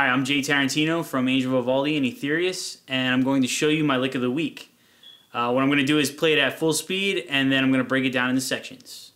Hi, I'm Jay Tarantino from Angel Vivaldi and Etherius, and I'm going to show you my lick of the week. Uh, what I'm going to do is play it at full speed, and then I'm going to break it down into sections.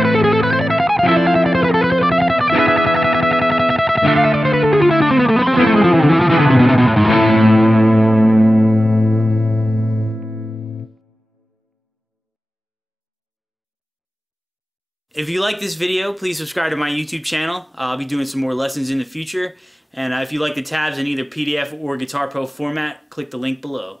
If you like this video, please subscribe to my YouTube channel. I'll be doing some more lessons in the future. And uh, if you like the tabs in either PDF or Guitar Pro format, click the link below.